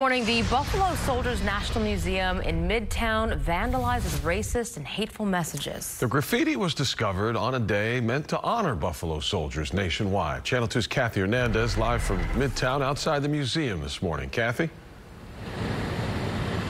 Morning, the Buffalo Soldiers National Museum in Midtown vandalizes racist and hateful messages. The graffiti was discovered on a day meant to honor Buffalo soldiers nationwide. Channel 2's Kathy Hernandez live from Midtown outside the museum this morning. Kathy?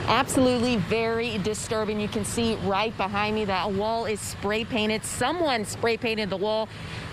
Absolutely very disturbing. You can see right behind me that wall is spray painted. Someone spray painted the wall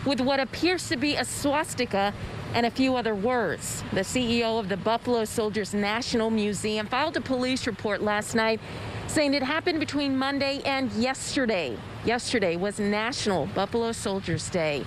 with what appears to be a swastika and a few other words. The CEO of the Buffalo Soldiers National Museum filed a police report last night saying it happened between Monday and yesterday. Yesterday was National Buffalo Soldiers Day.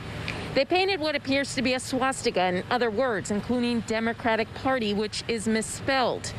They painted what appears to be a swastika and other words, including Democratic Party, which is misspelled.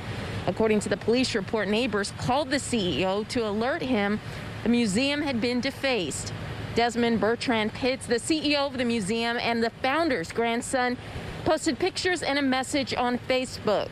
According to the police report, neighbors called the CEO to alert him the museum had been defaced. Desmond Bertrand Pitts, the CEO of the museum and the founder's grandson, posted pictures and a message on Facebook.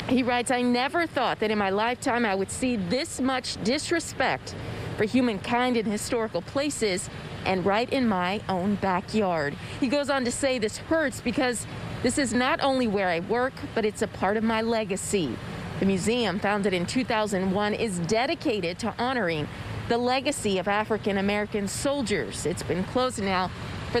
He writes, I never thought that in my lifetime I would see this much disrespect for humankind in historical places and right in my own backyard. He goes on to say this hurts because this is not only where I work, but it's a part of my legacy. The museum, founded in 2001, is dedicated to honoring the legacy of African American soldiers. It's been closed now for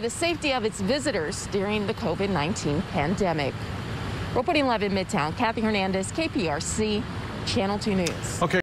the safety of its visitors during the COVID 19 pandemic. Reporting live in Midtown, Kathy Hernandez, KPRC, Channel 2 News. Okay.